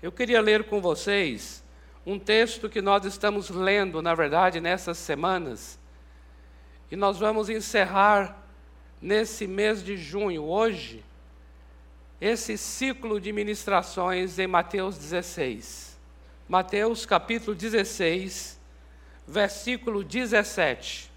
Eu queria ler com vocês um texto que nós estamos lendo, na verdade, nessas semanas. E nós vamos encerrar nesse mês de junho, hoje, esse ciclo de ministrações em Mateus 16. Mateus capítulo 16, versículo 17.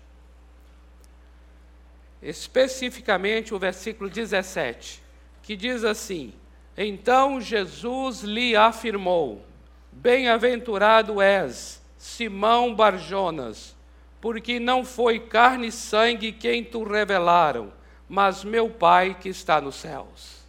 Especificamente o versículo 17, que diz assim: Então Jesus lhe afirmou: Bem-aventurado és, Simão Barjonas, porque não foi carne e sangue quem tu revelaram, mas meu Pai que está nos céus.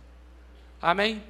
Amém?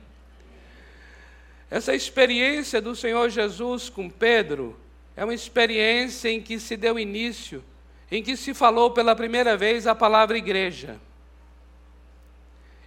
Essa experiência do Senhor Jesus com Pedro é uma experiência em que se deu início, em que se falou pela primeira vez a palavra igreja.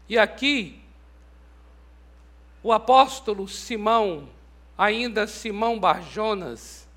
E aqui, o apóstolo Simão ainda Simão Barjonas,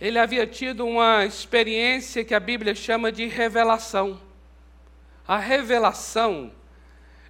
ele havia tido uma experiência que a Bíblia chama de revelação. A revelação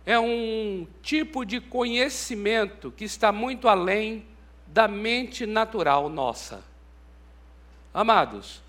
é um tipo de conhecimento que está muito além da mente natural nossa. Amados,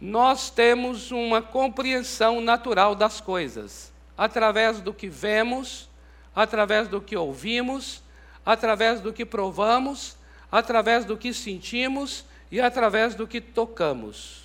nós temos uma compreensão natural das coisas, através do que vemos, através do que ouvimos, através do que provamos através do que sentimos e através do que tocamos.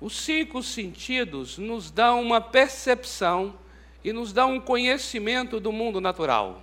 Os cinco sentidos nos dão uma percepção e nos dão um conhecimento do mundo natural.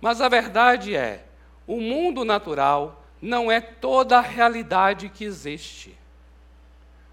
Mas a verdade é, o mundo natural não é toda a realidade que existe.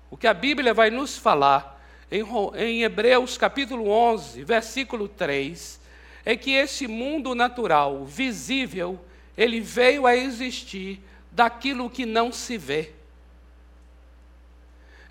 O que a Bíblia vai nos falar em, Hebreus capítulo 11, versículo 3, é que esse mundo natural, visível, ele veio a existir daquilo que não se vê.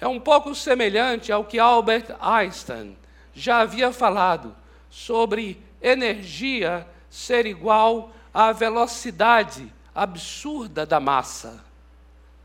É um pouco semelhante ao que Albert Einstein já havia falado sobre energia ser igual à velocidade absurda da massa,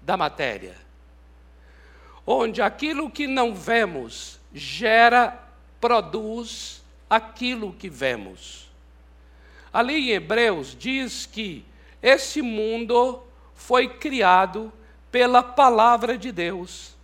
da matéria. Onde aquilo que não vemos gera, produz aquilo que vemos. Ali em Hebreus diz que esse mundo foi criado pela palavra de Deus,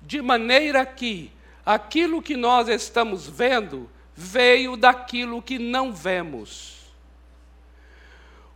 de maneira que aquilo que nós estamos vendo veio daquilo que não vemos.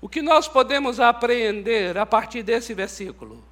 O que nós podemos aprender a partir desse versículo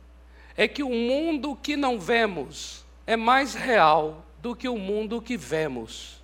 é que o mundo que não vemos é mais real do que o mundo que vemos.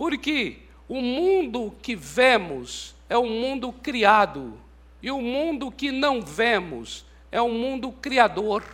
Porque o mundo que vemos é um mundo criado, e o mundo que não vemos é um mundo criador.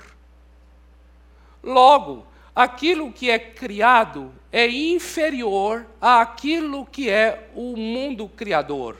Logo, aquilo que é criado é inferior àquilo que é o mundo criador.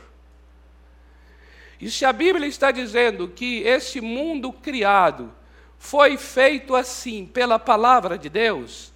E se a Bíblia está dizendo que esse mundo criado foi feito assim pela palavra de Deus,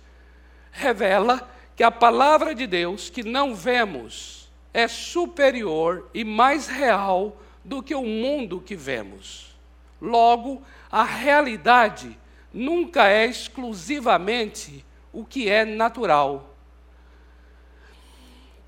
revela que a palavra de Deus que não vemos é superior e mais real do que o mundo que vemos. Logo, a realidade nunca é exclusivamente o que é natural.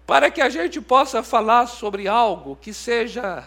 Para que a gente possa falar sobre algo que seja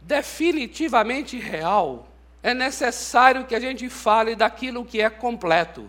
definitivamente real, é necessário que a gente fale daquilo que é completo.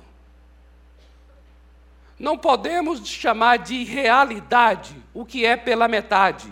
Não podemos chamar de realidade o que é pela metade,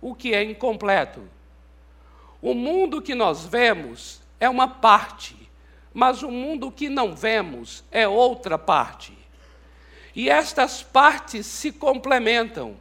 o que é incompleto. O mundo que nós vemos é uma parte, mas o mundo que não vemos é outra parte. E estas partes se complementam,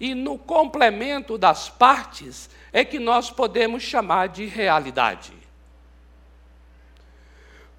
e no complemento das partes é que nós podemos chamar de realidade.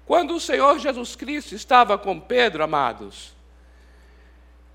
Quando o Senhor Jesus Cristo estava com Pedro, amados,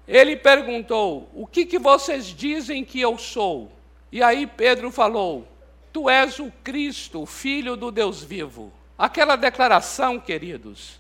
ele perguntou: O que, que vocês dizem que eu sou? E aí Pedro falou: Tu és o Cristo, Filho do Deus vivo. Aquela declaração, queridos,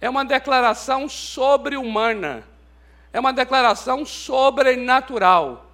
é uma declaração sobre-humana, é uma declaração sobrenatural,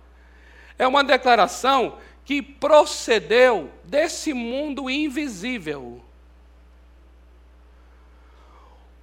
é uma declaração que procedeu desse mundo invisível.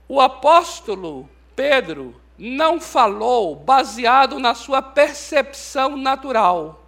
O apóstolo Pedro não falou baseado na sua percepção natural,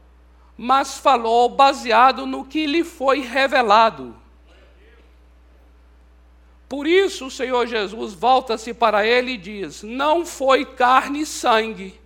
mas falou baseado no que lhe foi revelado. Por isso o Senhor Jesus volta-se para ele e diz: Não foi carne e sangue.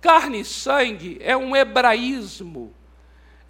Carne e sangue é um hebraísmo,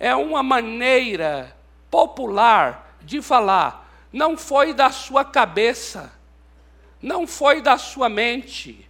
é uma maneira popular de falar. Não foi da sua cabeça, não foi da sua mente,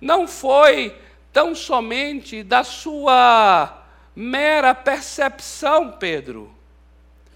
não foi tão somente da sua mera percepção, Pedro.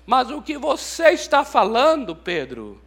Mas o que você está falando, Pedro,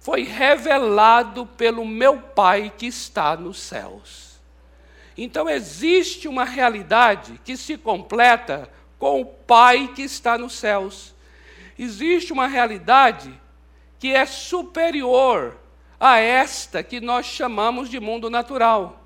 foi revelado pelo meu Pai que está nos céus. Então existe uma realidade que se completa com o Pai que está nos céus. Existe uma realidade que é superior a esta que nós chamamos de mundo natural.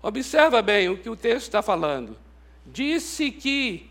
Observa bem o que o texto está falando. Disse que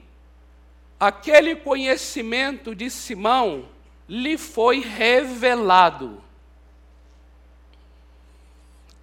aquele conhecimento de Simão lhe foi revelado.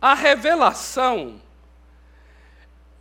A revelação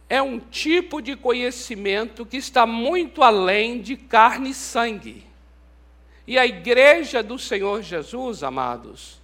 é um tipo de conhecimento que está muito além de carne e sangue. E a igreja do Senhor Jesus, amados,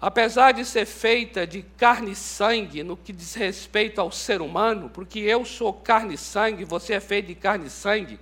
apesar de ser feita de carne e sangue no que diz respeito ao ser humano, porque eu sou carne e sangue, você é feito de carne e sangue,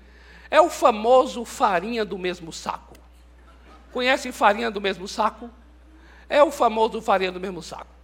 é o famoso farinha do mesmo saco. Conhecem farinha do mesmo saco? É o famoso farinha do mesmo saco.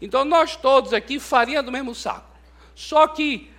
Então, nós todos aqui, farinha do mesmo saco. Só que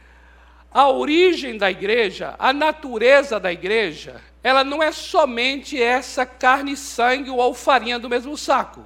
a origem da igreja, a natureza da igreja, ela não é somente essa carne e sangue ou farinha do mesmo saco.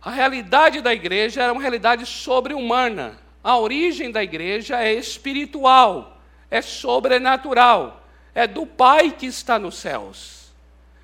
A realidade da igreja era uma realidade sobre-humana. A origem da igreja é espiritual, é sobrenatural, é do Pai que está nos céus.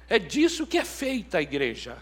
É disso que é feita a igreja.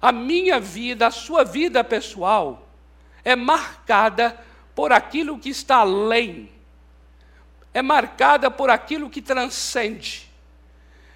A minha vida, a sua vida pessoal, é marcada por aquilo que está além, é marcada por aquilo que transcende,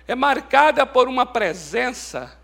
é marcada por uma presença,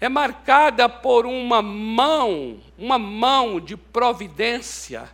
é marcada por uma mão, uma mão de providência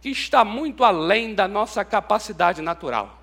que está muito além da nossa capacidade natural.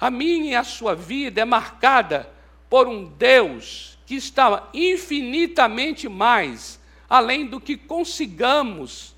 A minha e a sua vida é marcada por um Deus que está infinitamente mais além do que consigamos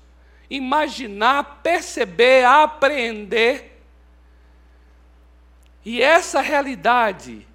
imaginar, perceber, apreender. E essa realidade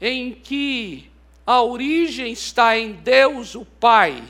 em que a origem está em Deus, o Pai,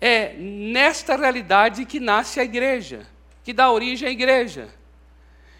é nesta realidade que nasce a igreja, que dá origem à igreja.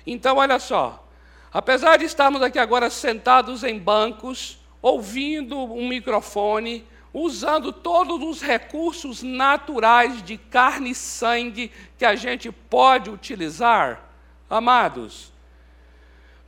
Então, olha só, Apesar de estarmos aqui agora sentados em bancos, ouvindo um microfone, usando todos os recursos naturais de carne e sangue que a gente pode utilizar, amados,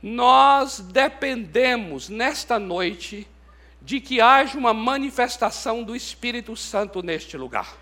nós dependemos nesta noite de que haja uma manifestação do Espírito Santo neste lugar.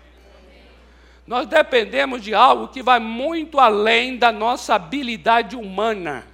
Nós dependemos de algo que vai muito além da nossa habilidade humana.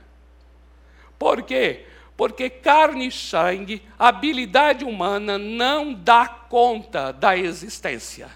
Por quê? Porque carne e sangue, habilidade humana, não dá conta da existência.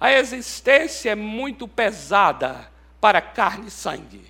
A existência é muito pesada para carne e sangue.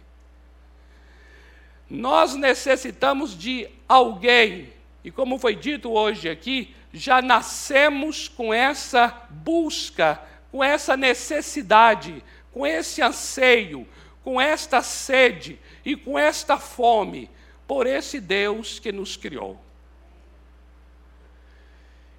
Nós necessitamos de alguém, e como foi dito hoje aqui, já nascemos com essa busca, com essa necessidade, com esse anseio, com esta sede e com esta fome por esse Deus que nos criou.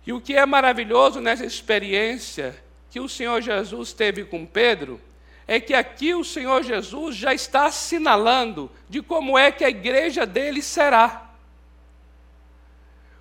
E o que é maravilhoso nessa experiência que o Senhor Jesus teve com Pedro, é que aqui o Senhor Jesus já está assinalando de como é que a igreja dele será.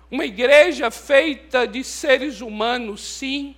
Uma igreja feita de seres humanos, sim,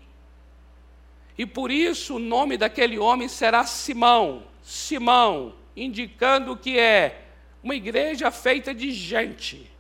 e por isso o nome daquele homem será Simão, Simão, indicando que é uma igreja feita de gente.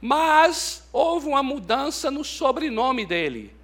Mas houve uma mudança no sobrenome dele.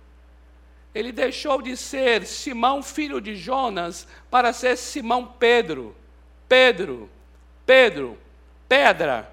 Ele deixou de ser Simão, filho de Jonas, para ser Simão Pedro. Pedro, Pedro, pedra.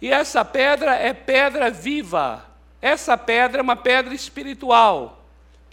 E essa pedra é pedra viva. Essa pedra é uma pedra espiritual,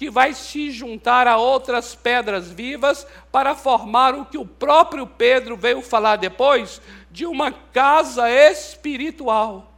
que vai se juntar a outras pedras vivas para formar o que o próprio Pedro veio falar depois de uma casa espiritual.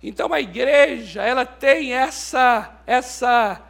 Então a igreja, ela tem essa essa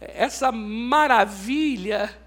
essa maravilha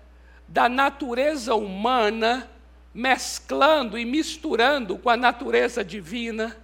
da natureza humana mesclando e misturando com a natureza divina.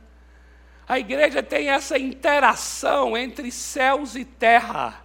A igreja tem essa interação entre céus e terra.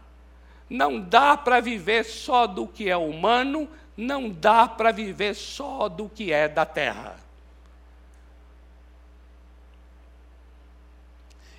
Não dá para viver só do que é humano, não dá para viver só do que é da terra.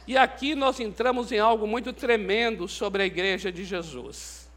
E aqui nós entramos em algo muito tremendo sobre a igreja de Jesus.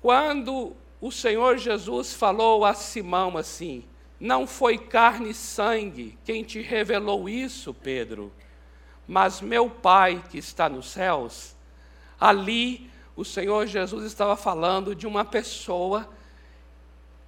Quando o Senhor Jesus falou a Simão assim: Não foi carne e sangue quem te revelou isso, Pedro, mas meu Pai que está nos céus. Ali, o Senhor Jesus estava falando de uma pessoa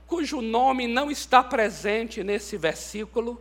cujo nome não está presente nesse versículo,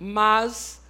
mas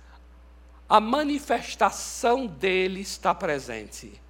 a manifestação dele está presente.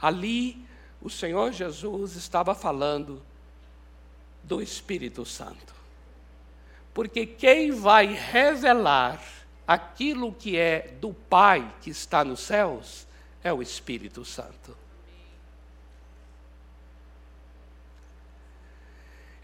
Ali, o Senhor Jesus estava falando do Espírito Santo. Porque quem vai revelar aquilo que é do Pai que está nos céus é o Espírito Santo.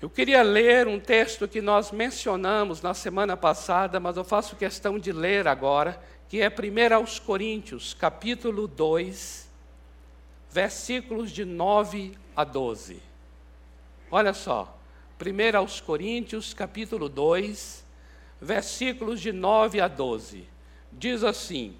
Eu queria ler um texto que nós mencionamos na semana passada, mas eu faço questão de ler agora, que é 1 aos Coríntios, capítulo 2, versículos de 9 a 12. Olha só, 1 aos Coríntios, capítulo 2, versículos de 9 a 12. Diz assim: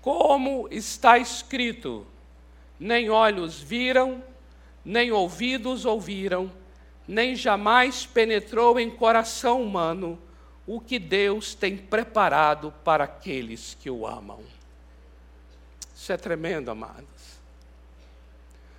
Como está escrito, nem olhos viram, nem ouvidos ouviram, nem jamais penetrou em coração humano o que Deus tem preparado para aqueles que o amam. Isso é tremendo, amados.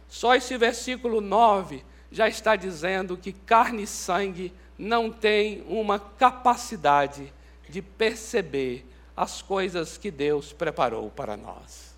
Só esse versículo 9 já está dizendo que carne e sangue não tem uma capacidade de perceber as coisas que Deus preparou para nós.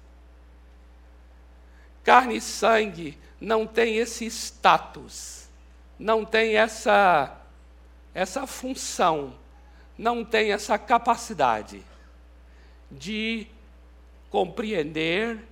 Carne e sangue não tem esse status, não tem essa essa função não tem essa capacidade de compreender,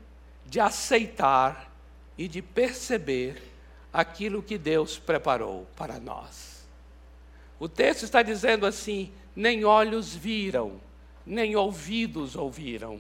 de aceitar e de perceber aquilo que Deus preparou para nós. O texto está dizendo assim: nem olhos viram, nem ouvidos ouviram.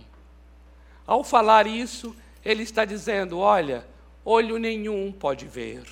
Ao falar isso, ele está dizendo: olha, olho nenhum pode ver,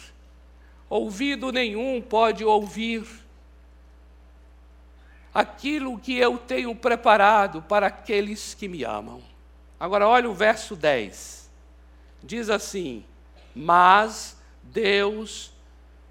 ouvido nenhum pode ouvir aquilo que eu tenho preparado para aqueles que me amam. Agora, olha o verso 10. Diz assim: Mas Deus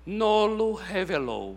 nolo revelou.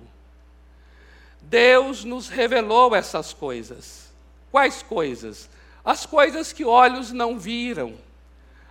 Deus nos revelou essas coisas. Quais coisas? As coisas que olhos não viram,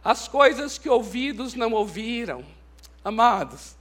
as coisas que ouvidos não ouviram. Amados,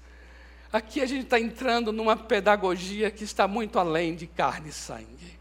Aqui a gente está entrando numa pedagogia que está muito além de carne e sangue.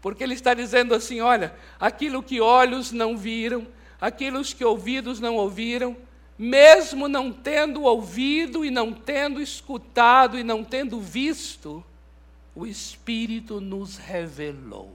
Porque ele está dizendo assim: olha, aquilo que olhos não viram, aquilo que ouvidos não ouviram, mesmo não tendo ouvido e não tendo escutado e não tendo visto, o Espírito nos revelou.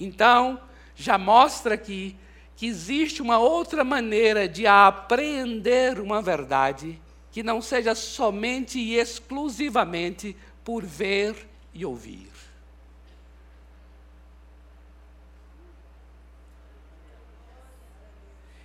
Então, já mostra aqui que existe uma outra maneira de apreender uma verdade que não seja somente e exclusivamente por ver e ouvir.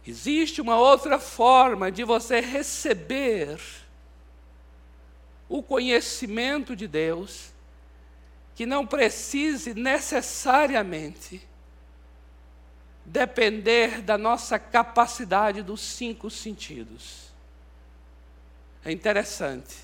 Existe uma outra forma de você receber o conhecimento de Deus que não precise necessariamente depender da nossa capacidade dos cinco sentidos. É interessante.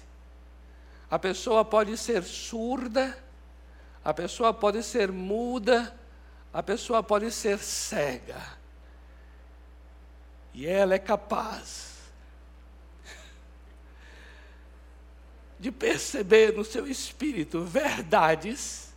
A pessoa pode ser surda, a pessoa pode ser muda, a pessoa pode ser cega. E ela é capaz de perceber no seu espírito verdades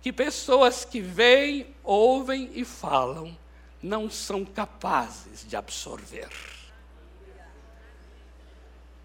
que pessoas que veem, ouvem e falam não são capazes de absorver.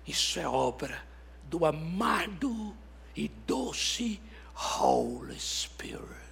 Isso é obra do amado e doce Holy Spirit.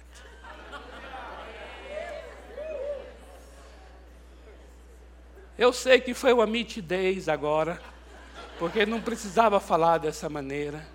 Eu sei que foi uma mitidez agora, porque não precisava falar dessa maneira.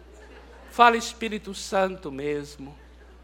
Fala Espírito Santo mesmo.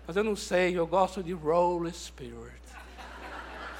Mas eu não sei, eu gosto de Holy Spirit.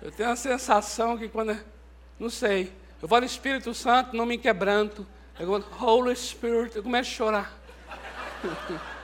Eu tenho a sensação que quando. Não sei. Eu falo Espírito Santo, não me quebranto. Eu vou, Holy Spirit, eu começo a chorar.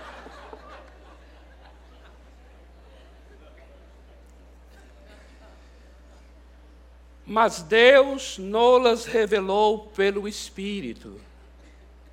Mas Deus nos revelou pelo Espírito.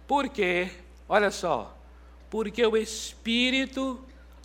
Por quê? Olha só. Porque o Espírito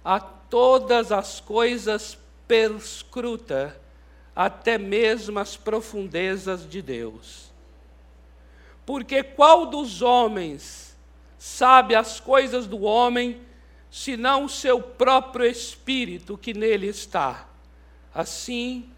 a todas as coisas perscruta, até mesmo as profundezas de Deus. Porque qual dos homens sabe as coisas do homem, senão o seu próprio espírito que nele está? Assim,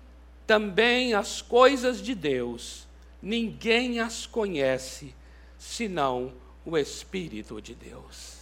também as coisas de Deus, ninguém as conhece, senão o Espírito de Deus.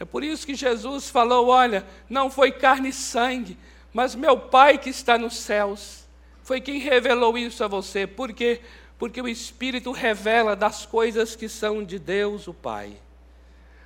É por isso que Jesus falou: olha, não foi carne e sangue, mas meu Pai que está nos céus. Foi quem revelou isso a você. Por quê? Porque o Espírito revela das coisas que são de Deus, o Pai.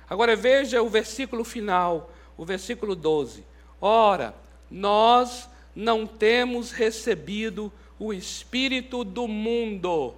Agora veja o versículo final, o versículo 12. Ora, nós não temos recebido o Espírito do mundo,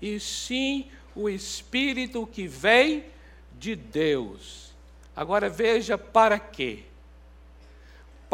e sim o Espírito que vem de Deus Agora veja para quê?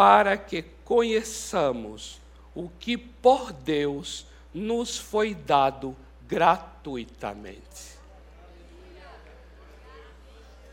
Para que conheçamos o que por Deus nos foi dado gratuitamente.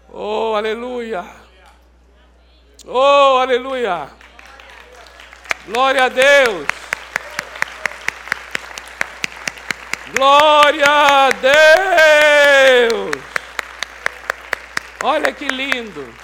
Oh, aleluia! Oh, aleluia! Glória a Deus! Glória a Deus! Olha que lindo.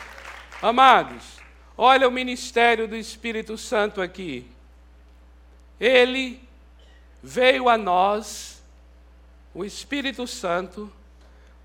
Amados, olha o ministério do Espírito Santo aqui. Ele veio a nós, o Espírito Santo,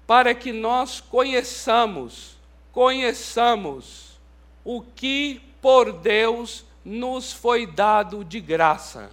para que nós conheçamos, conheçamos o que por Deus nos foi dado de graça.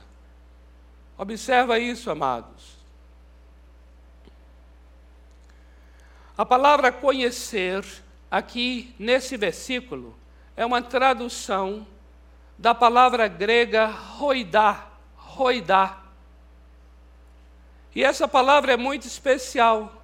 Observa isso, amados. A palavra conhecer, aqui nesse versículo, é uma tradução da palavra grega roidá, roidá. E essa palavra é muito especial,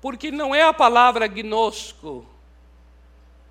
porque não é a palavra gnosco,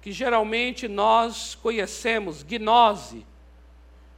que geralmente nós conhecemos, gnose,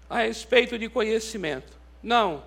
a respeito de conhecimento. Não.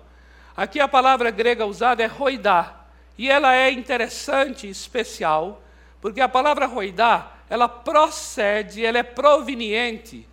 Aqui a palavra grega usada é roidá e ela é interessante, especial, porque a palavra roidá, ela procede, ela é proveniente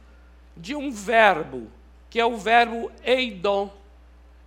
de um verbo, que é o verbo eidon.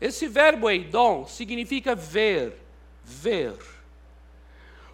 Esse verbo eidon significa ver, ver.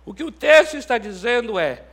O que o texto está dizendo é: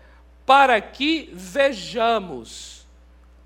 para que vejamos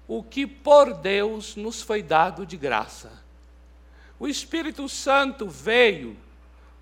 o que por Deus nos foi dado de graça. O Espírito Santo veio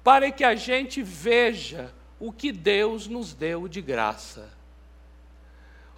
para que a gente veja o que Deus nos deu de graça.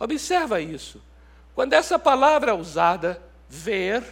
Observa isso. Quando essa palavra é usada, ver,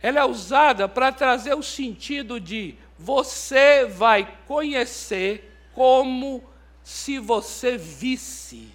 ela é usada para trazer o sentido de você vai conhecer como se você visse.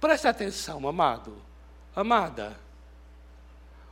Preste atenção, amado, amada.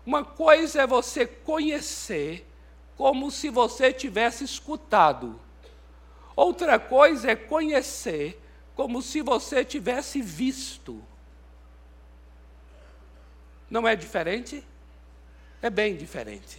Uma coisa é você conhecer como se você tivesse escutado. Outra coisa é conhecer como se você tivesse visto. Não é diferente? É bem diferente.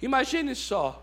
Imagine só: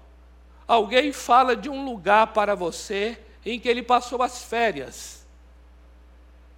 alguém fala de um lugar para você em que ele passou as férias.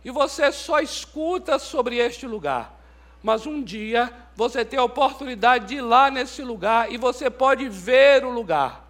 E você só escuta sobre este lugar mas um dia você tem a oportunidade de ir lá nesse lugar e você pode ver o lugar.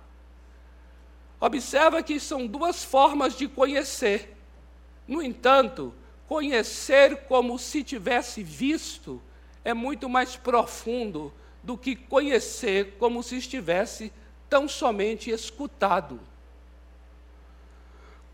Observa que são duas formas de conhecer. No entanto, conhecer como se tivesse visto é muito mais profundo do que conhecer como se estivesse tão somente escutado.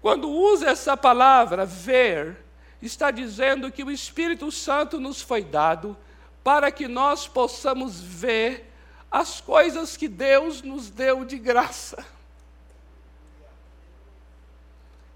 Quando usa essa palavra ver, está dizendo que o Espírito Santo nos foi dado para que nós possamos ver as coisas que Deus nos deu de graça.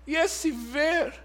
E esse ver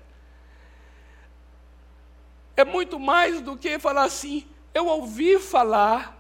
é muito mais do que falar assim: eu ouvi falar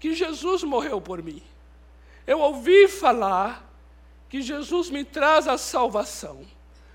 que Jesus morreu por mim. Eu ouvi falar que Jesus me traz a salvação.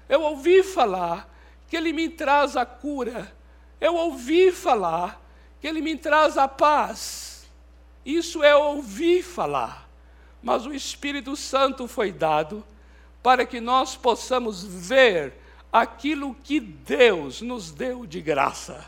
Eu ouvi falar que Ele me traz a cura. Eu ouvi falar que Ele me traz a paz. Isso é ouvir falar. Mas o Espírito Santo foi dado para que nós possamos ver aquilo que Deus nos deu de graça.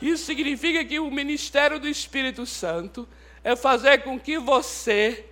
Isso significa que o ministério do Espírito Santo é fazer com que você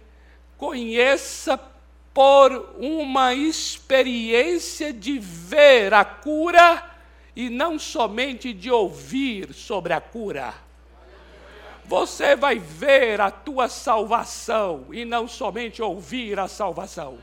conheça por uma experiência de ver a cura e não somente de ouvir sobre a cura. Você vai ver a tua salvação e não somente ouvir a salvação.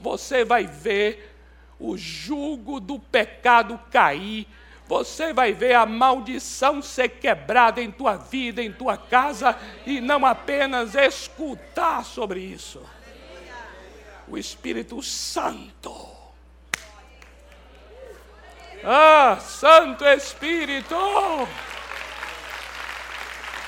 Você vai ver o jugo do pecado cair você vai ver a maldição ser quebrada em tua vida, em tua casa, e não apenas escutar sobre isso. O Espírito Santo. Ah, Santo Espírito!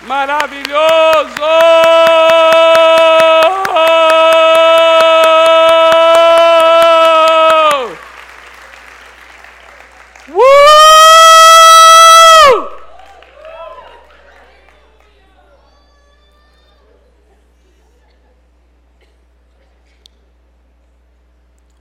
Maravilhoso!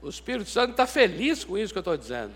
O Espírito Santo está feliz com isso que eu estou dizendo.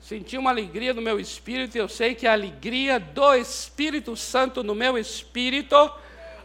Senti uma alegria no meu espírito e eu sei que a alegria do Espírito Santo no meu espírito,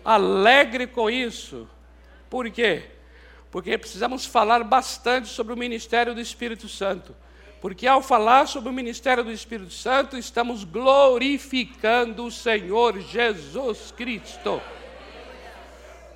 alegre com isso. Por quê? Porque precisamos falar bastante sobre o ministério do Espírito Santo. Porque ao falar sobre o ministério do Espírito Santo, estamos glorificando o Senhor Jesus Cristo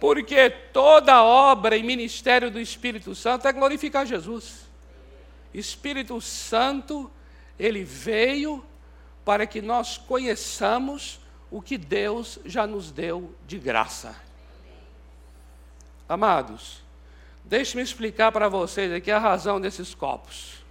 porque toda obra e ministério do Espírito Santo é glorificar Jesus. Espírito Santo, ele veio para que nós conheçamos o que Deus já nos deu de graça. Amados, deixe-me explicar para vocês aqui a razão desses copos.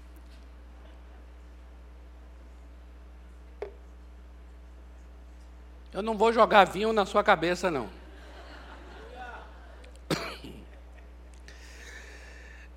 Eu não vou jogar vinho na sua cabeça, não.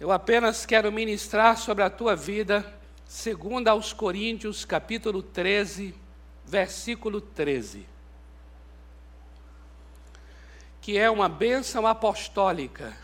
Eu apenas quero ministrar sobre a tua vida, segundo aos Coríntios, capítulo 13, versículo 13. Que é uma bênção apostólica,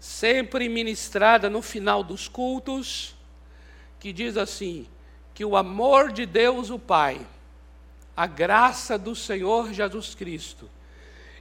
sempre ministrada no final dos cultos, que diz assim: que o amor de Deus, o Pai, a graça do Senhor Jesus Cristo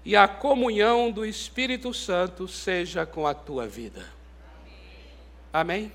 e a comunhão do Espírito Santo seja com a tua vida. Amém?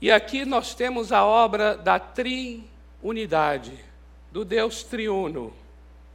E aqui nós temos a obra da triunidade, do Deus triuno,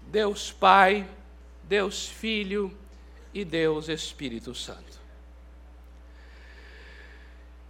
Deus Pai, Deus Filho e Deus Espírito Santo.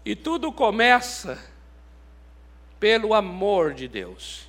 E tudo começa pelo amor de Deus.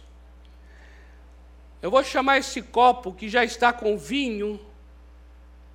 Eu vou chamar esse copo que já está com vinho,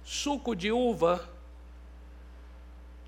suco de uva,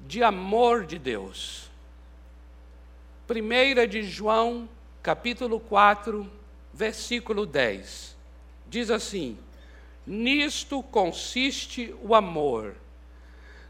de amor de Deus. Primeira de João, capítulo 4, versículo 10. Diz assim: Nisto consiste o amor,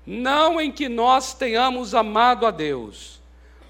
não em que nós tenhamos amado a Deus,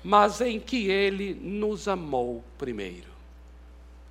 mas em que Ele nos amou primeiro.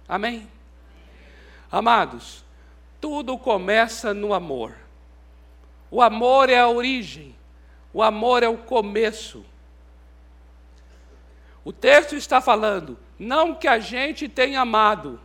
Amém? Amados, tudo começa no amor. O amor é a origem, o amor é o começo. O texto está falando, não que a gente tenha amado,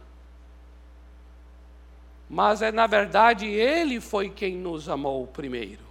mas é na verdade Ele foi quem nos amou primeiro.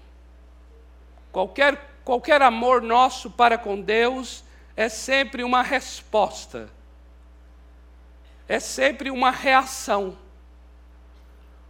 Qualquer, qualquer amor nosso para com Deus é sempre uma resposta, é sempre uma reação.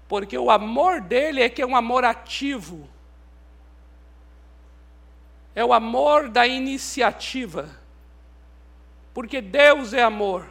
Porque o amor dele é que é um amor ativo, é o amor da iniciativa. Porque Deus é amor,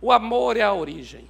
o amor é a origem.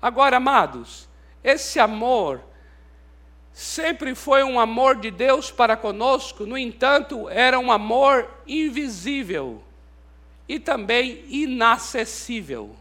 Agora, amados, esse amor sempre foi um amor de Deus para conosco, no entanto, era um amor invisível e também inacessível.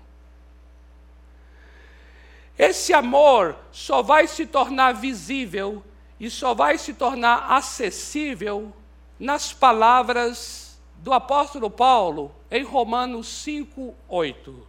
Esse amor só vai se tornar visível e só vai se tornar acessível nas palavras do apóstolo Paulo em Romanos 5, 8.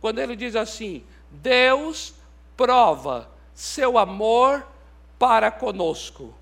Quando ele diz assim: Deus prova seu amor para conosco,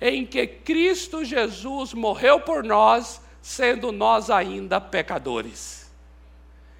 em que Cristo Jesus morreu por nós, sendo nós ainda pecadores.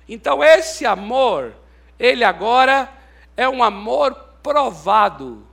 Então, esse amor, ele agora é um amor provado.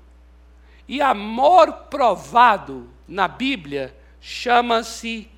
E amor provado na Bíblia chama-se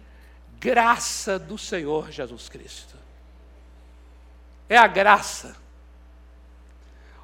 graça do Senhor Jesus Cristo. É a graça.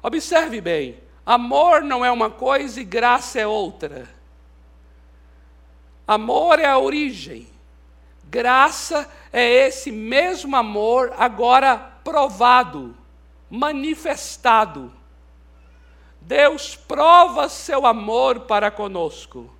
Observe bem, Amor não é uma coisa e graça é outra. Amor é a origem. Graça é esse mesmo amor agora provado, manifestado. Deus prova seu amor para conosco.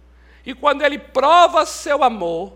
E quando Ele prova seu amor,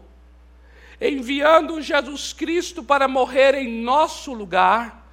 enviando Jesus Cristo para morrer em nosso lugar,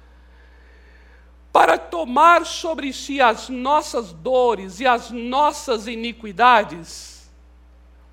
para tomar sobre si as nossas dores e as nossas iniquidades,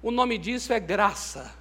o nome disso é graça.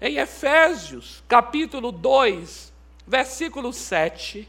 Em Efésios, capítulo 2, versículo 7,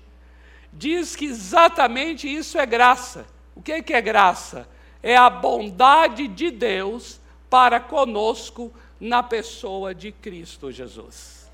diz que exatamente isso é graça. O que é graça? É a bondade de Deus para conosco na pessoa de Cristo Jesus.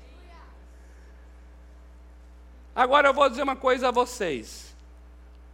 Agora eu vou dizer uma coisa a vocês.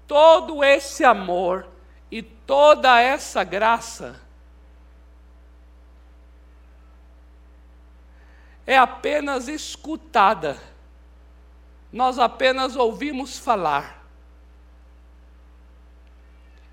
Todo esse amor e toda essa graça é apenas escutada. Nós apenas ouvimos falar.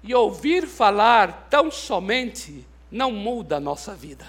E ouvir falar tão somente não muda a nossa vida.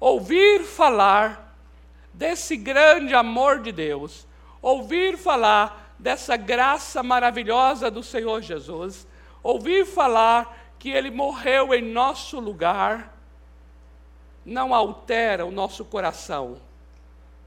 Ouvir falar desse grande amor de Deus, ouvir falar dessa graça maravilhosa do Senhor Jesus, ouvir falar que Ele morreu em nosso lugar, não altera o nosso coração,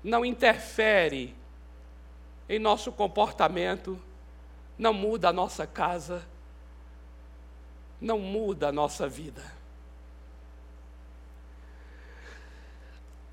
não interfere em nosso comportamento, não muda a nossa casa, não muda a nossa vida.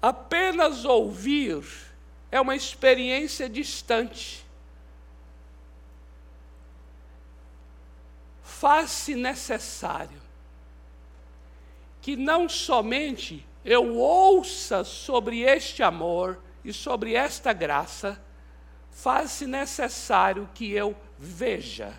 Apenas ouvir é uma experiência distante. Faz-se necessário que não somente eu ouça sobre este amor e sobre esta graça, faz-se necessário que eu veja.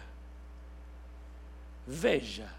Veja.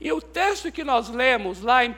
E o texto que nós lemos lá em 1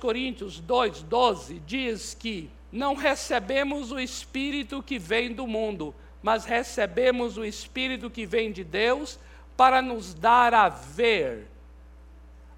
Coríntios 2, 12, diz que não recebemos o Espírito que vem do mundo, mas recebemos o Espírito que vem de Deus para nos dar a ver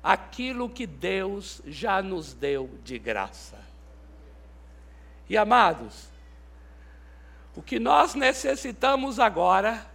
aquilo que Deus já nos deu de graça. E amados, o que nós necessitamos agora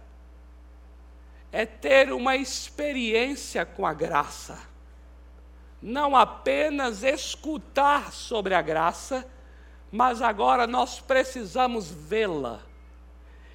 é ter uma experiência com a graça não apenas escutar sobre a graça, mas agora nós precisamos vê-la.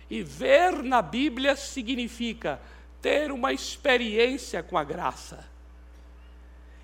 E ver na Bíblia significa ter uma experiência com a graça.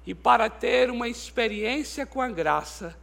E para ter uma experiência com a graça,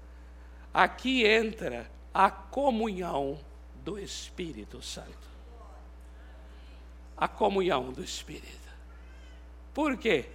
aqui entra a comunhão do Espírito Santo. A comunhão do Espírito. Por quê?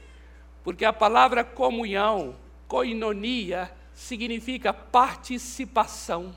Porque a palavra comunhão, koinonia, significa participação.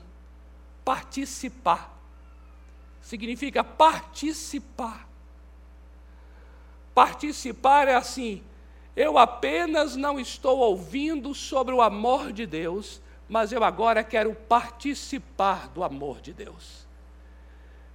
Participar. Significa participar. Participar é assim, eu apenas não estou ouvindo sobre o amor de Deus, mas eu agora quero participar do amor de Deus.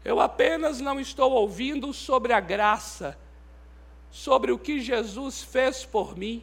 Eu apenas não estou ouvindo sobre a graça, sobre o que Jesus fez por mim,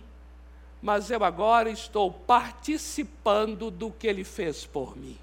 mas eu agora estou participando do que ele fez por mim.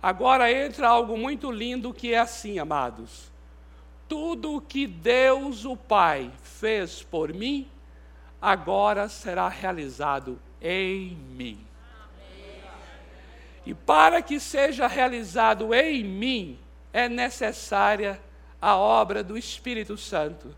Agora entra algo muito lindo que é assim, amados. Tudo o que Deus, o Pai, fez por mim, agora será realizado em mim. E para que seja realizado em mim, é necessária a obra do Espírito Santo.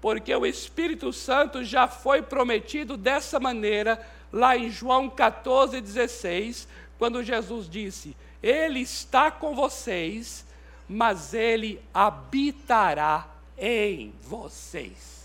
Porque o Espírito Santo já foi prometido dessa maneira lá em João 14, 16, quando Jesus disse: Ele está com vocês, mas ele habitará em vocês.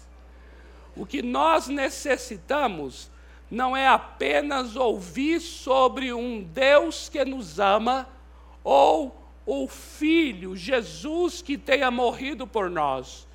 O que nós necessitamos não é apenas ouvir sobre um Deus que nos ama ou o Filho, Jesus, que tenha morrido por nós.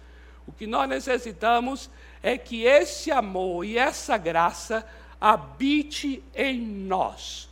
O que nós necessitamos é que esse amor e essa graça habite em nós.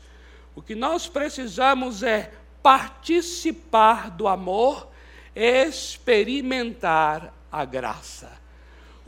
O que nós precisamos é participar do amor, experimentar a graça.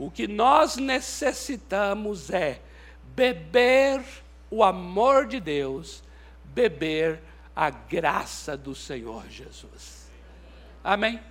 O que nós necessitamos é beber o amor de Deus, beber a graça do Senhor Jesus. Amém?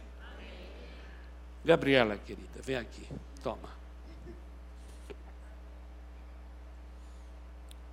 Gabriela, querida, vem aqui, toma.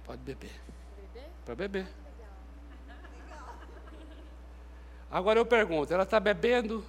Pode beber. Pode beber. Agora eu pergunto, ela está bebendo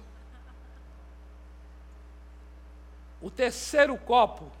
o terceiro copo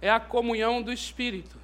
é a comunhão do Espírito.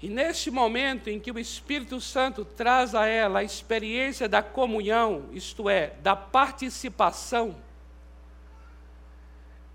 E neste momento em que o Espírito Santo traz a ela a experiência da comunhão, isto é, da participação,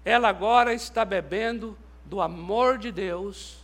ela agora está bebendo do amor de Deus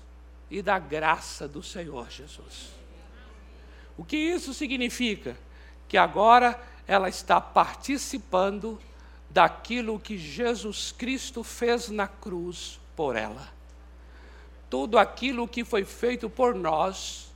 e da graça do Senhor Jesus. O que isso significa? Que agora ela está participando daquilo que Jesus Cristo fez na cruz por ela. Tudo aquilo que foi feito por nós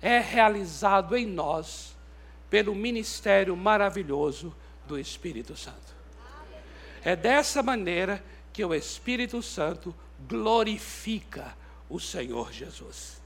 é realizado em nós pelo ministério maravilhoso do Espírito Santo. É dessa maneira que o Espírito Santo glorifica o Senhor Jesus.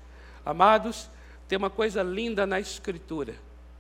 Amados, tem uma coisa linda na Escritura,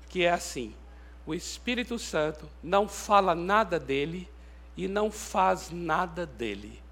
que é assim: o Espírito Santo não fala nada dele e não faz nada dele.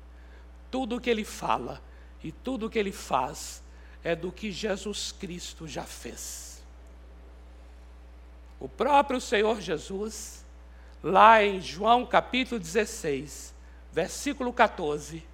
Tudo o que ele fala e tudo o que ele faz é do que Jesus Cristo já fez. O próprio Senhor Jesus, lá em João capítulo 16, versículo 14,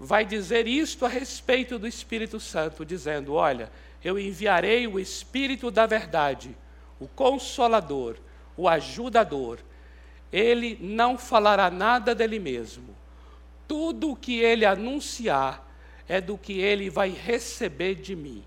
vai dizer isto a respeito do Espírito Santo, dizendo: Olha, eu enviarei o Espírito da Verdade, o Consolador, o Ajudador. Ele não falará nada dele mesmo, tudo o que ele anunciar é do que ele vai receber de mim.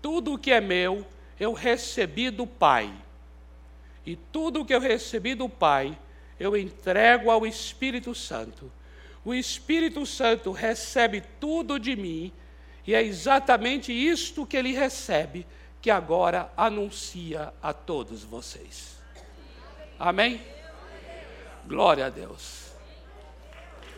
Tudo o que é meu, eu recebi do Pai. E tudo o que eu recebi do Pai, eu entrego ao Espírito Santo. O Espírito Santo recebe tudo de mim, e é exatamente isto que ele recebe que agora anuncia a todos vocês. Amém? Glória a Deus.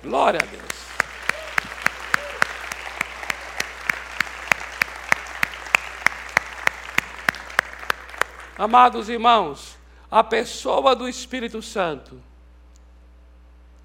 Glória a Deus. Amados irmãos, a pessoa do Espírito Santo,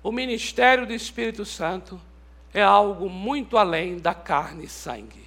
o ministério do Espírito Santo é algo muito além da carne e sangue.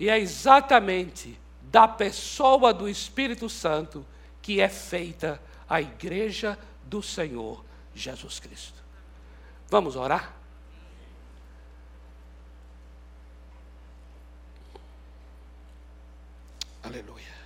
E é exatamente da pessoa do Espírito Santo que é feita a igreja do Senhor Jesus Cristo. Vamos orar? Aleluia.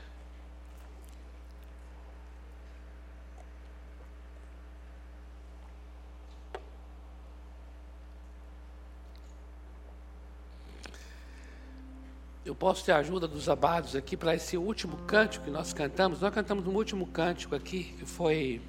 Eu posso ter a ajuda dos amados aqui para esse último cântico que nós cantamos. Nós cantamos um último cântico aqui, que foi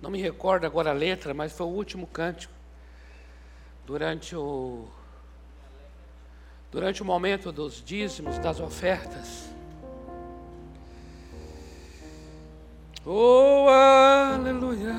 não me recordo agora a letra, mas foi o último cântico. durante o durante o momento dos dízimos, das ofertas. Oh, aleluia!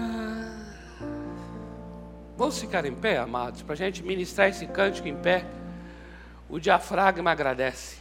Vamos ficar em pé, amados, para a gente ministrar esse cântico em pé. O diafragma agradece.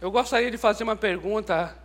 Eu gostaria de fazer uma pergunta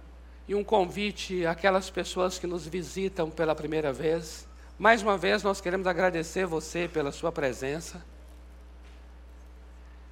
e um convite àquelas pessoas que nos visitam pela primeira vez. Mais uma vez, nós queremos agradecer você pela sua presença.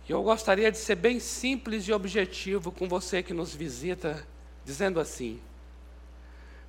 E eu gostaria de ser bem simples e objetivo com você que nos visita, dizendo assim: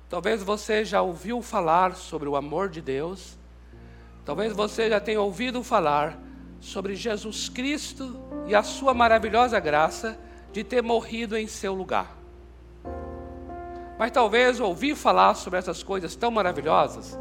talvez você já ouviu falar sobre o amor de Deus, talvez você já tenha ouvido falar sobre Jesus Cristo e a sua maravilhosa graça de ter morrido em seu lugar. Mas talvez ouvir falar sobre essas coisas tão maravilhosas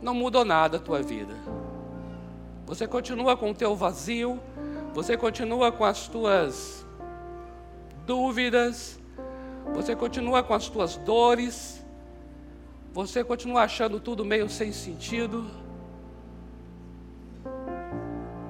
não mudou nada a tua vida. Você continua com o teu vazio, você continua com as tuas dúvidas, você continua com as tuas dores, você continua achando tudo meio sem sentido.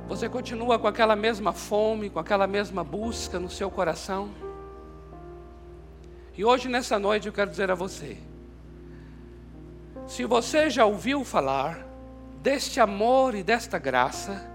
Você continua com aquela mesma fome, com aquela mesma busca no seu coração. E hoje, nessa noite, eu quero dizer a você: se você já ouviu falar deste amor e desta graça,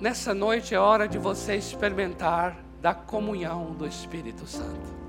nessa noite é hora de você experimentar da comunhão do Espírito Santo.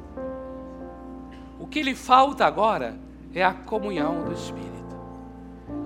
Que lhe falta agora é a comunhão do Espírito.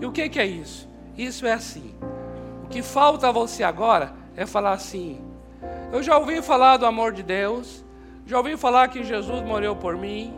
E o que, que é isso? Isso é assim. O que falta a você agora é falar assim: Eu já ouvi falar do amor de Deus, já ouvi falar que Jesus morreu por mim,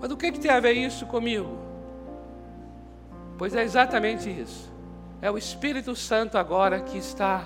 mas o que, que tem a ver isso comigo? Pois é exatamente isso. É o Espírito Santo agora que está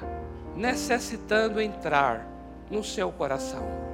necessitando entrar no seu coração.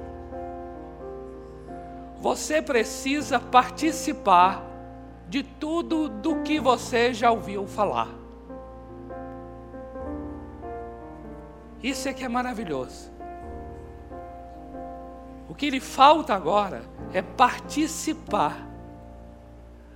Você precisa participar de tudo do que você já ouviu falar. Isso é que é maravilhoso. O que lhe falta agora é participar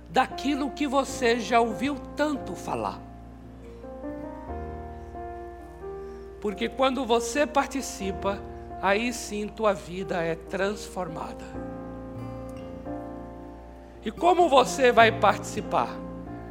daquilo que você já ouviu tanto falar. Porque quando você participa, aí sim tua vida é transformada. E como você vai participar?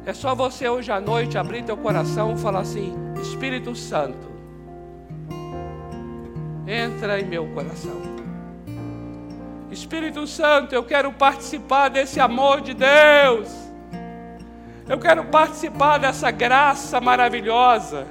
É só você hoje à noite abrir teu coração e falar assim: Espírito Santo, entra em meu coração. Espírito Santo, eu quero participar desse amor de Deus. Eu quero participar dessa graça maravilhosa.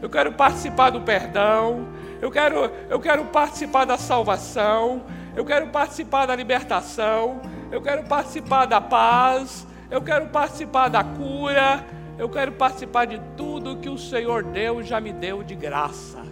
Eu quero participar do perdão. Eu quero, eu quero participar da salvação. Eu quero participar da libertação. Eu quero participar da paz. Eu quero participar da cura. Eu quero participar de tudo que o Senhor Deus já me deu de graça.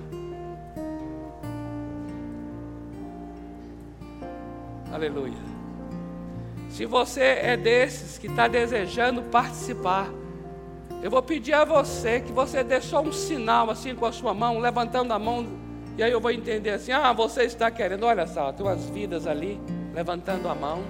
Aleluia. Se você é desses que está desejando participar, eu vou pedir a você que você dê só um sinal assim com a sua mão, levantando a mão, e aí eu vou entender assim: ah, você está querendo, olha só, tem umas vidas ali, levantando a mão.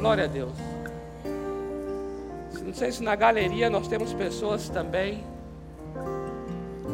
Glória a Deus. Não sei se na galeria nós temos pessoas também.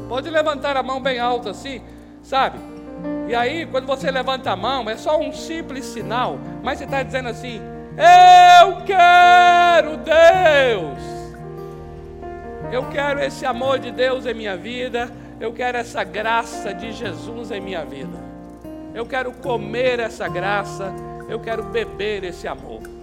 Pode levantar a mão bem alta assim, sabe? E aí, quando você levanta a mão, é só um simples sinal, mas você está dizendo assim: Eu quero Deus, eu quero esse amor de Deus em minha vida, eu quero essa graça de Jesus em minha vida, eu quero comer essa graça, eu quero beber esse amor.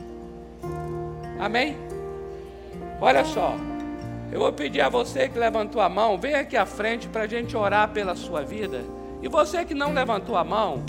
Amém? Olha só, eu vou pedir a você que levantou a mão, vem aqui à frente para a gente orar pela sua vida. E você que não levantou a mão,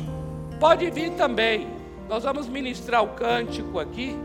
pode vir também. Nós vamos ministrar o cântico aqui.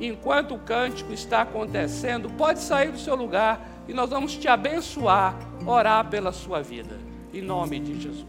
Enquanto o cântico está acontecendo, pode sair do seu lugar e nós vamos te abençoar, orar pela sua vida. Em nome de Jesus.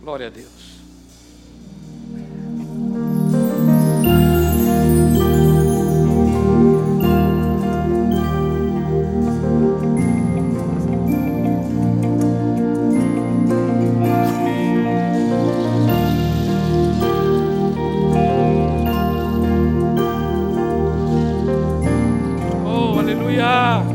Glória a Deus.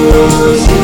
Jesus.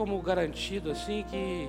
Como garantido assim que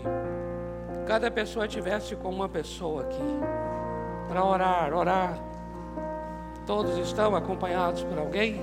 cada pessoa tivesse com uma pessoa aqui para orar, orar. Todos estão acompanhados por alguém?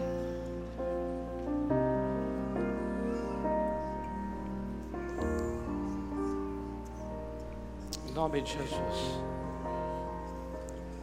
Em nome de Jesus.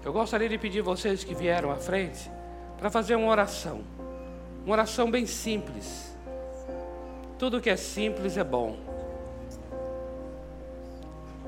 Eu gostaria de pedir vocês que vieram à frente para fazer uma oração. Uma oração bem simples. Tudo que é simples é bom.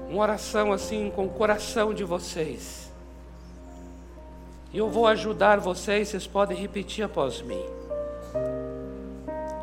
Uma oração assim com o coração de vocês. E eu vou ajudar vocês, vocês podem repetir após mim.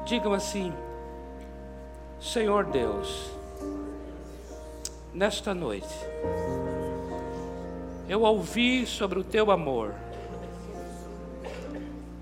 Digam assim: Senhor Deus, nesta noite, eu ouvi sobre o teu amor.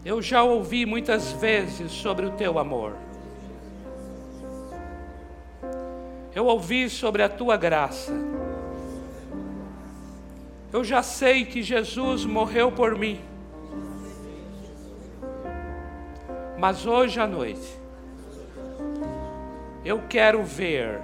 Eu já ouvi muitas vezes sobre o teu amor. Eu ouvi sobre a tua graça. Eu já sei que Jesus morreu por mim. Mas hoje à noite, eu quero ver,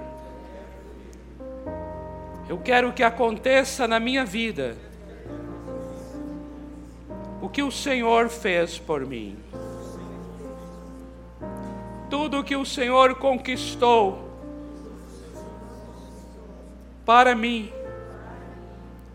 eu quero que aconteça na minha vida o que o Senhor fez por mim. Tudo que o Senhor conquistou para mim,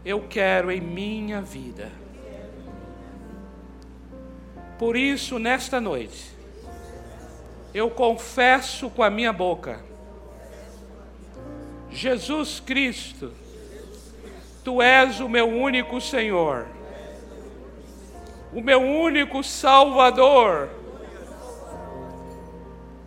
eu quero em minha vida. Por isso, nesta noite, eu confesso com a minha boca: Jesus Cristo, Tu és o meu único Senhor, o meu único Salvador.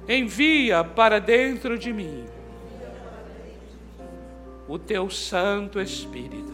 Envia para dentro de mim o teu Santo Espírito.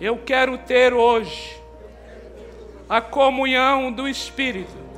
Eu quero ter hoje a comunhão do Espírito.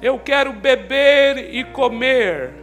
Eu quero beber e comer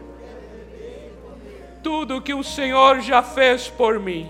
tudo que o Senhor já fez por mim.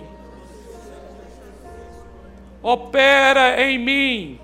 Opera em mim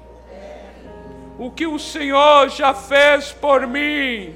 o que o Senhor já fez por mim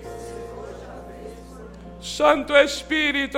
Santo Espírito,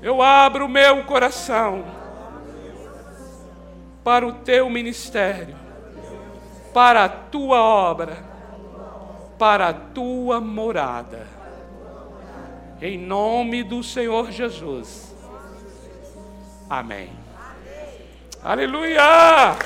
eu abro meu coração para o teu ministério, para a tua obra, para a tua morada. Em nome do Senhor Jesus. Amém. Aleluia!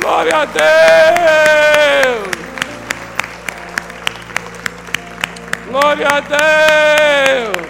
Glória a Deus! Glória a Deus.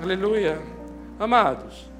Aleluia. Amados,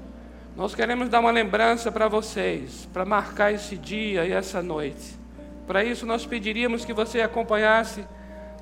nós queremos dar uma lembrança para vocês, para marcar esse dia e essa noite. Para isso, nós pediríamos que você acompanhasse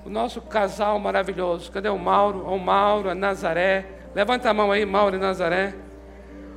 o nosso casal maravilhoso. Cadê o Mauro? O Mauro, a Nazaré. Levanta a mão aí, Mauro e Nazaré.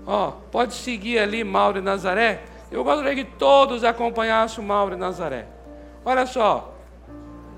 Ó, pode seguir ali, Mauro e Nazaré. Eu gostaria que todos acompanhassem o Mauro e Nazaré. Olha só,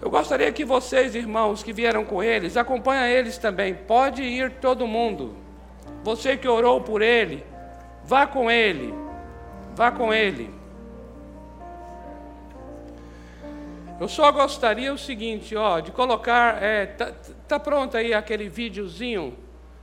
eu gostaria que vocês, irmãos, que vieram com eles, acompanhem eles também. Pode ir todo mundo. Você que orou por ele, vá com ele. Vá com ele. Eu só gostaria o seguinte, ó, de colocar, é, tá, tá pronto aí aquele videozinho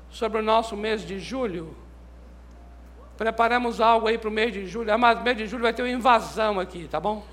sobre o nosso mês de julho? Preparamos algo aí para o mês de julho. Ah, mas mês de julho vai ter uma invasão aqui, tá bom?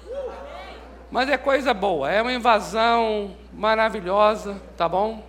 Mas é coisa boa, é uma invasão maravilhosa, tá bom?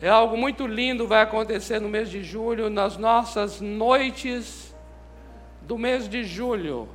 É algo muito lindo vai acontecer no mês de julho, nas nossas noites do mês de julho,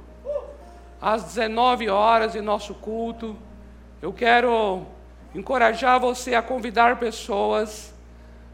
às 19 horas em nosso culto. Eu quero encorajar você a convidar pessoas.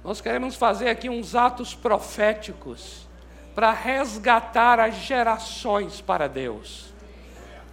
Nós queremos fazer aqui uns atos proféticos para resgatar as gerações para Deus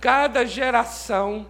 cada geração,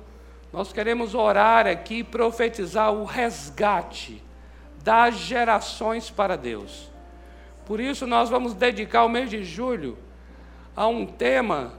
nós queremos orar aqui e profetizar o resgate das gerações para Deus. Por isso, nós vamos dedicar o mês de julho a um tema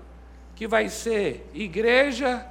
que vai ser Igreja,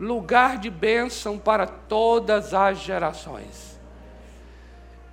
lugar de bênção para todas as gerações.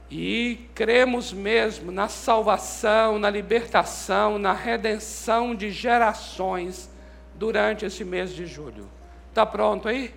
E cremos mesmo na salvação, na libertação, na redenção de gerações durante esse mês de julho. Está pronto aí?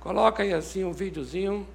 Coloca aí assim um videozinho.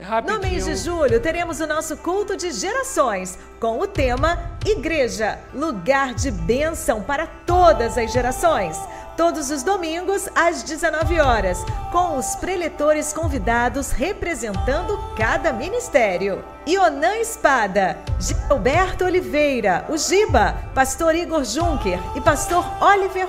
É no mês de julho, teremos o nosso culto de gerações, com o tema Igreja, lugar de bênção para todas as gerações. Todos os domingos, às 19 horas, com os preletores convidados representando cada ministério. Ionan Espada, Gilberto Oliveira, o Giba, Pastor Igor Juncker e Pastor Oliver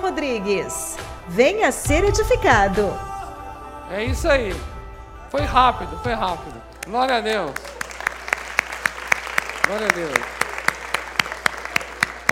Rodrigues. Venha ser edificado. É isso aí. Foi rápido, foi rápido. Glória a Deus. Glória a Deus.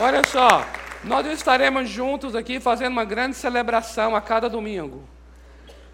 Olha só, nós estaremos juntos aqui fazendo uma grande celebração a cada domingo.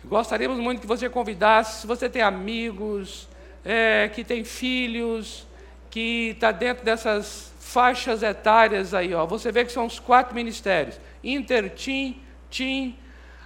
Gostaríamos muito que você convidasse, se você tem amigos, é, que tem filhos, que está dentro dessas faixas etárias aí, ó. Você vê que são os quatro ministérios: Intertim, Tim,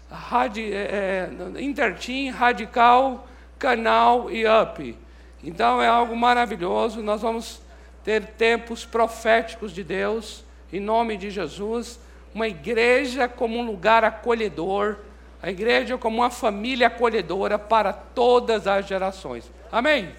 Radi, é, é Intertim, Radical, Canal e Up. Então é algo maravilhoso. Nós vamos ter tempos proféticos de Deus, em nome de Jesus. Uma igreja como um lugar acolhedor, a igreja como uma família acolhedora para todas as gerações. Amém? Amém?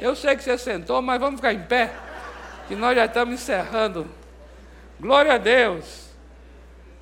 Eu sei que você sentou, mas vamos ficar em pé, que nós já estamos encerrando. Glória a Deus.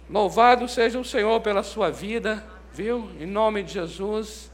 Louvado seja o Senhor pela sua vida, viu? Em nome de Jesus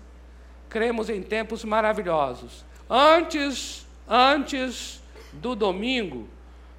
cremos em tempos maravilhosos. Antes, antes do domingo,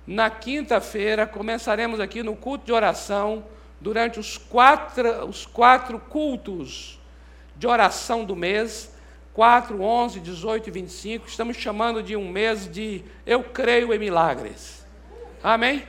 na quinta-feira, começaremos aqui no culto de oração, durante os quatro, os quatro cultos de oração do mês, 4, 11, 18 e 25, estamos chamando de um mês de Eu Creio em Milagres. Amém?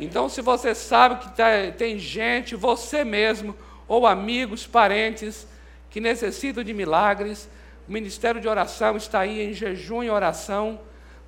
Então, se você sabe que tá, tem gente, você mesmo, ou amigos, parentes, que necessitam de milagres, o Ministério de Oração está aí em jejum e oração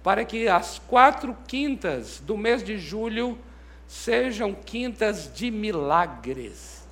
para que as quatro quintas do mês de julho sejam quintas de milagres.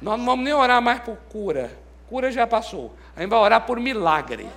Nós não vamos nem orar mais por cura, cura já passou, a gente vai orar por milagre.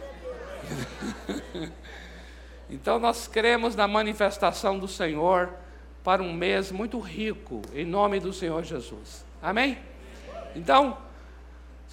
então nós cremos na manifestação do Senhor para um mês muito rico, em nome do Senhor Jesus. Amém? Então,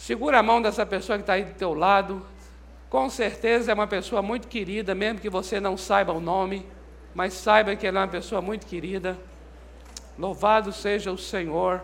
Segura a mão dessa pessoa que está aí do teu lado. Com certeza é uma pessoa muito querida, mesmo que você não saiba o nome, mas saiba que ela é uma pessoa muito querida. Louvado seja o Senhor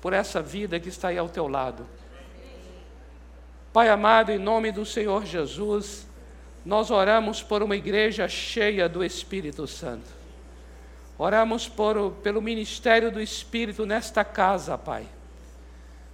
por essa vida que está aí ao teu lado. Pai amado, em nome do Senhor Jesus, nós oramos por uma igreja cheia do Espírito Santo. Oramos por, pelo ministério do Espírito nesta casa, Pai.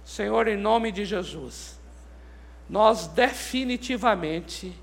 Senhor, em nome de Jesus, nós definitivamente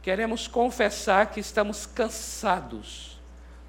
queremos confessar que estamos cansados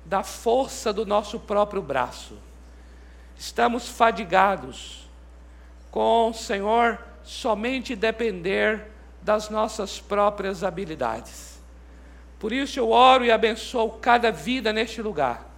da força do nosso próprio braço. Estamos fadigados com, Senhor, somente depender das nossas próprias habilidades. Por isso eu oro e abençoo cada vida neste lugar,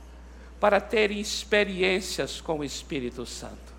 para terem experiências com o Espírito Santo.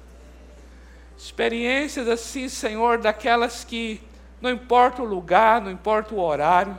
Experiências assim, Senhor, daquelas que não importa o lugar, não importa o horário.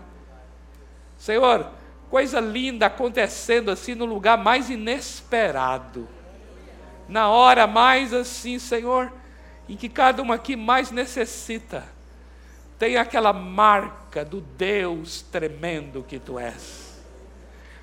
Senhor, coisa linda acontecendo assim no lugar mais inesperado. Na hora mais assim, Senhor, em que cada um aqui mais necessita. Tem aquela marca do Deus tremendo que tu és.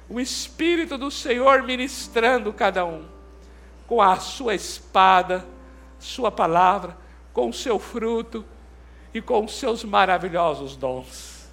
O Espírito do Senhor ministrando cada um com a sua espada sua palavra, com o seu fruto e com os seus maravilhosos dons.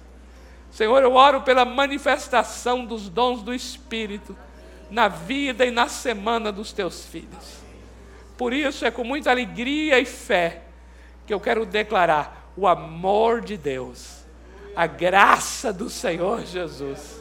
Senhor, eu oro pela manifestação dos dons do Espírito na vida e na semana dos teus filhos. Por isso é com muita alegria e fé que eu quero declarar o amor de Deus, a graça do Senhor Jesus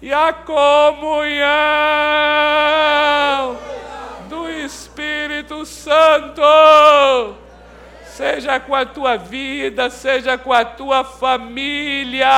e a comunhão do Espírito Santo. Seja com a tua vida, seja com a tua família,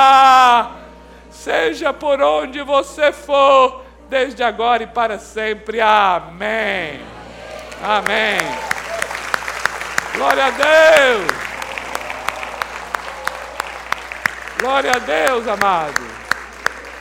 seja por onde você for, desde agora e para sempre. Amém. Amém. Glória a Deus. Glória a Deus, amado.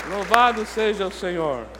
Louvado seja o Senhor.